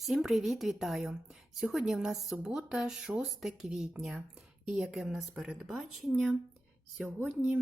Всім привіт, вітаю! Сьогодні в нас субота, 6 квітня. І яке в нас передбачення? Сьогодні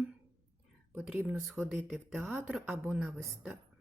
потрібно сходити в театр або на виставку.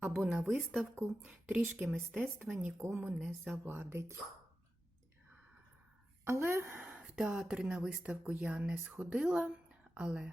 Або на виставку трішки мистецтва нікому не завадить. Але в театр на виставку я не сходила, але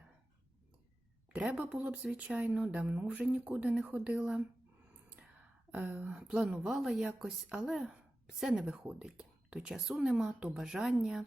треба було б, звичайно, давно вже нікуди не ходила. Е, Планувала якось, але все не виходить. То часу нема, то бажання,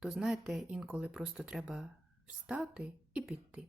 то, знаєте, інколи просто треба встати і піти.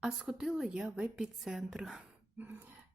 А сходила я в епіцентр.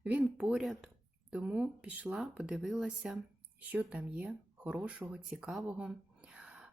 Він поряд, тому пішла, подивилася, що там є хорошого, цікавого.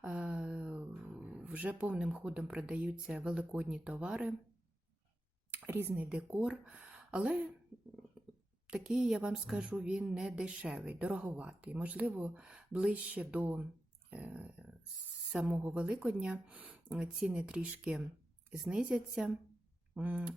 Е, Вже повним ходом продаються великодні товари, різний декор, але такий, я вам скажу, він не дешевий, дороговатий. Можливо, ближче до е, самого Великодня ціни трішки знизяться.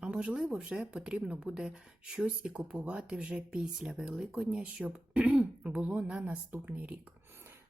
А можливо, вже потрібно буде щось і купувати вже після Великодня, щоб було на наступний рік.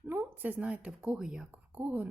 Ну, це знаєте, в кого як, в кого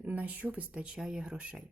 на що вистачає грошей.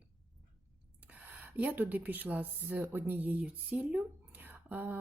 Я туди пішла з однією ціллю.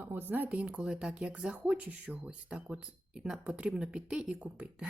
От знаєте, інколи так, як захочеш чогось, так от потрібно піти і купити.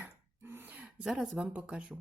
Зараз вам покажу.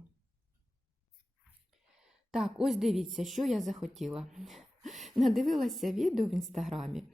Так, ось дивіться, що я захотіла. Надивилася відео в інстаграмі,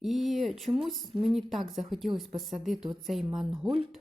і чомусь мені так захотілося посадити оцей мангольд.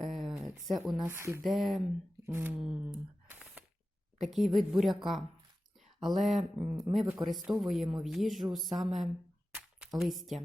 Е, Це у нас іде такий вид буряка. Але ми використовуємо в їжу саме листя.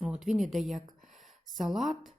От, він іде як салат,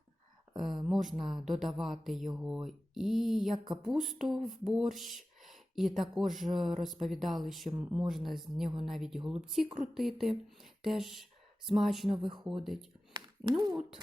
е, можна додавати його і як капусту в борщ, і також е, розповідали, що можна з нього навіть голубці крутити, теж смачно виходить. Ну от,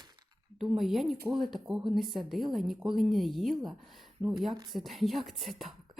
Думаю, я ніколи такого не садила, ніколи не їла. Ну, як це, як це так?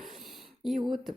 І от,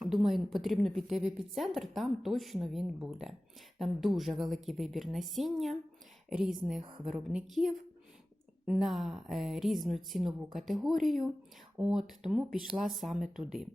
думаю, потрібно піти в епіцентр, там точно він буде. Там дуже великий вибір насіння різних виробників на е, різну цінову категорію. От, тому пішла саме туди.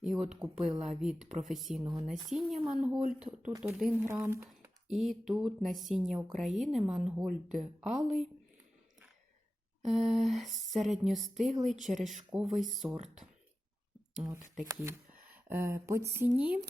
І от купила від професійного насіння Мангольд, тут 1 грам. І тут насіння України Мангольд Алий, е, середньостиглий черешковий сорт. От такий. Е, По ціні,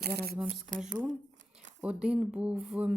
зараз вам скажу, один був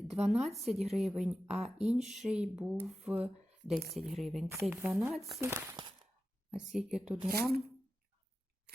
12 гривень, а інший був 10 гривень. Цей 12, а скільки тут грам?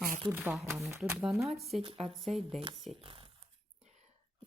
А, тут 2 грами, тут 12, а цей 10.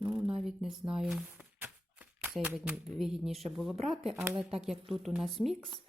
Ну, навіть не знаю, цей вигідніше було брати, але так як тут у нас мікс,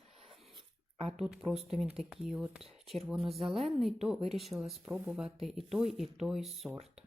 а тут просто він такий от червоно-зелений, то вирішила спробувати і той, і той сорт.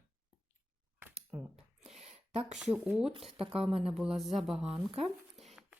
От. Так що, от, така у мене була забаганка.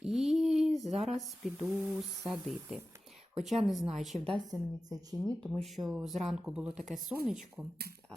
І зараз піду садити. Хоча не знаю, чи вдасться мені це чи ні, тому що зранку було таке сонечко,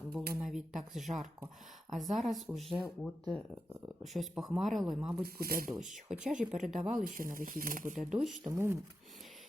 було навіть так жарко, а зараз уже от е, щось похмарило і, мабуть, буде дощ. Хоча ж і передавали, що на вихідні буде дощ, тому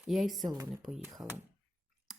я і в село не поїхала.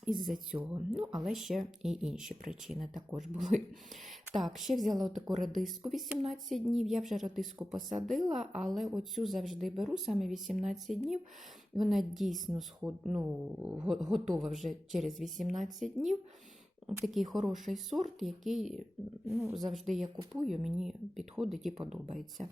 Із-за цього. Ну, але ще і інші причини також були. Так, ще взяла таку радиску 18 днів. Я вже радиску посадила, але оцю завжди беру саме 18 днів. Вона дійсно сход... ну, готова вже через 18 днів. Такий хороший сорт, який ну, завжди я купую, мені підходить і подобається.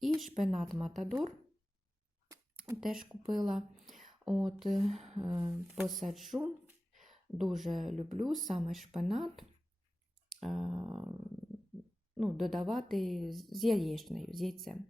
І шпинат Матадор теж купила. От, е, посаджу. Дуже люблю саме шпинат. е, Ну, додавати з яєчнею, з яйцем.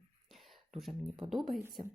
Дуже мені подобається.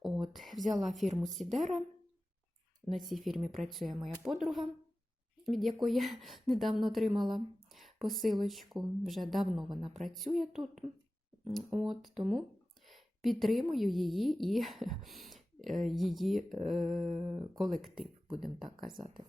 От, взяла фірму Сідера. На цій фірмі працює моя подруга, від якої я недавно отримала посилочку. Вже давно вона працює тут. От, тому підтримую її і її е, колектив, будемо так казати.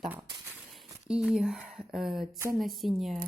Так. І е, це насіння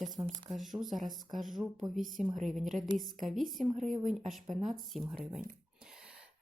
Зараз вам скажу, зараз скажу по 8 гривень. Редиска 8 гривень, а шпинат 7 гривень.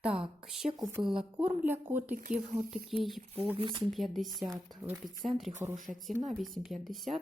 Так, ще купила корм для котиків, от такий по 8,50 в епіцентрі, хороша ціна, 8,50.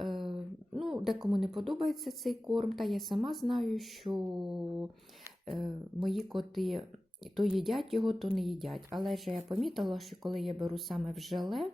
Е, ну, Декому не подобається цей корм, та я сама знаю, що е, мої коти то їдять його, то не їдять. Але ж я помітила, що коли я беру саме в желе,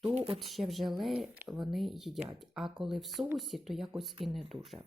то от ще в желе вони їдять. А коли в соусі, то якось і не дуже.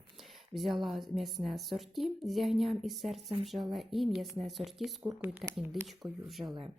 Взяла м'ясне асорті з ягням і серцем желе, і м'ясне асорті з куркою та індичкою в желе.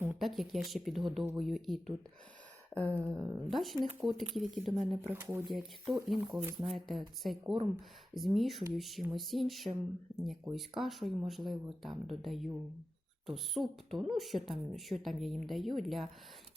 О, так як я ще підгодовую і тут е, дачних котиків, які до мене приходять, то інколи, знаєте, цей корм змішую з чимось іншим, якоюсь кашею, можливо, там додаю то суп, то ну, що там що там я їм даю для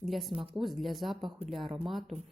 для смаку, для запаху, для аромату.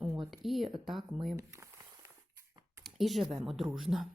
От, І так ми і живемо дружно.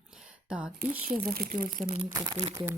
Так, і ще захотілося мені купити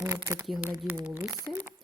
от такі гладіолуси.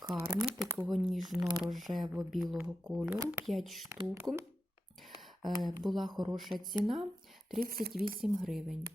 Карма такого ніжно-рожево-білого кольору, 5 штук. Е, Була хороша ціна 38 гривень.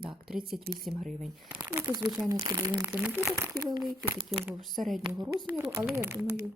Так, 38 гривень. Ну, то, звичайно, цибулинки не будуть такі великі, такого середнього розміру, але я думаю,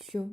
що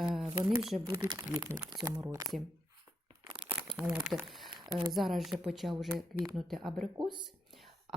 е, вони вже будуть квітнути в цьому році. От, е, Зараз вже почав вже квітнути абрикос.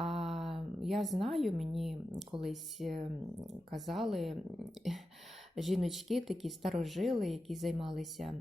А я знаю, мені колись е, казали жіночки такі старожили, які займалися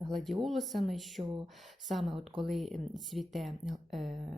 гладіолусами, що саме от коли цвіте е,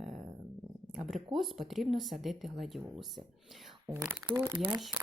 абрикос, потрібно садити гладіолуси. От, То я ж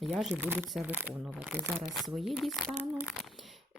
я ж і буду це виконувати. Зараз своє дістану,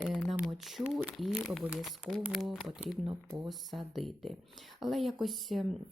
е, намочу і обов'язково потрібно посадити. Але якось ем,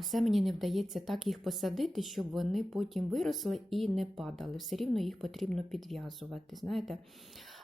все мені не вдається так їх посадити, щоб вони потім виросли і не падали. Все рівно їх потрібно підв'язувати. знаєте.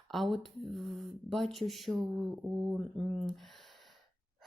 А от бачу, що у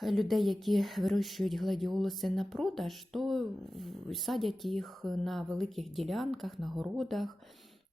людей, які вирощують гладіолуси на продаж, то садять їх на великих ділянках, на городах,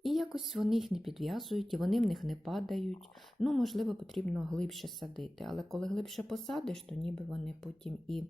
і якось вони їх не підв'язують, і вони в них не падають. Ну, можливо, потрібно глибше садити. Але коли глибше посадиш, то ніби вони потім і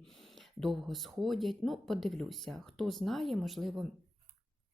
довго сходять. Ну, подивлюся, хто знає, можливо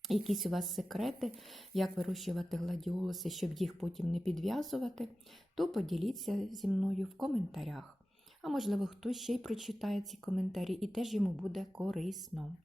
якісь у вас секрети, як вирощувати гладіолуси, щоб їх потім не підв'язувати, то поділіться зі мною в коментарях. А можливо, хтось ще й прочитає ці коментарі і теж йому буде корисно.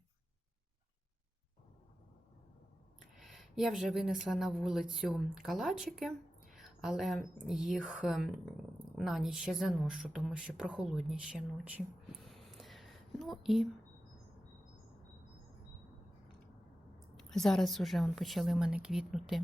Я вже винесла на вулицю калачики, але їх ем, на ніч ще заношу, тому що прохолодні ще ночі. Ну і Зараз уже он, почали в мене квітнути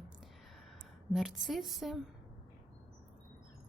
нарциси,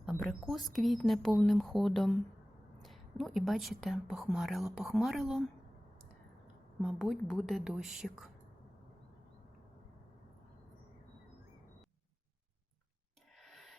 абрикос квітне повним ходом. Ну, і бачите, похмарило, похмарило, мабуть, буде дощик.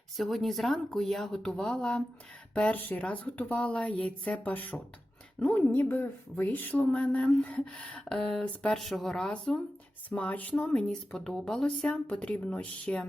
Сьогодні зранку я готувала, перший раз готувала яйце пашот. Ну, ніби вийшло в мене е, з першого разу. Смачно, мені сподобалося. Потрібно ще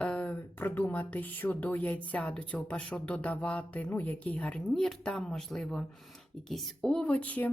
е, продумати, що до яйця, до цього пашот додавати, ну, який гарнір, там, можливо, якісь овочі.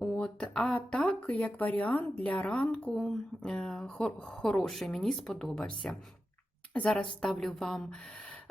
От. А так, як варіант для ранку, е, хороший, мені сподобався. Зараз ставлю вам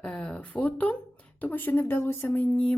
е, фото, тому що не вдалося мені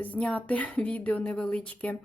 зняти відео невеличке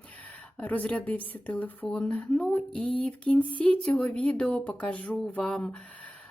розрядився телефон. Ну і в кінці цього відео покажу вам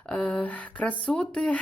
е, красоти,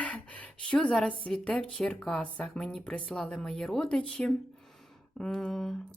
що зараз цвіте в Черкасах. Мені прислали мої родичі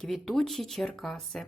квітучі Черкаси.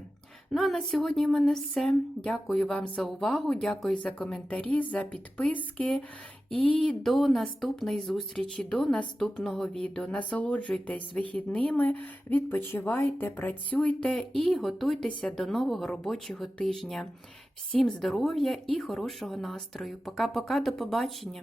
Ну, а на сьогодні в мене все. Дякую вам за увагу, дякую за коментарі, за підписки. І до наступної зустрічі, до наступного відео. Насолоджуйтесь вихідними, відпочивайте, працюйте і готуйтеся до нового робочого тижня. Всім здоров'я і хорошого настрою. Пока-пока, до побачення!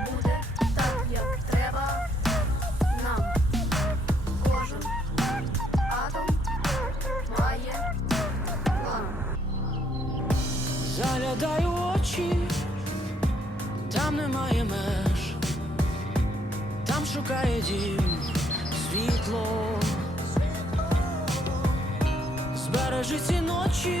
збережи ці ночі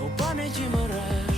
у пам'яті мереж.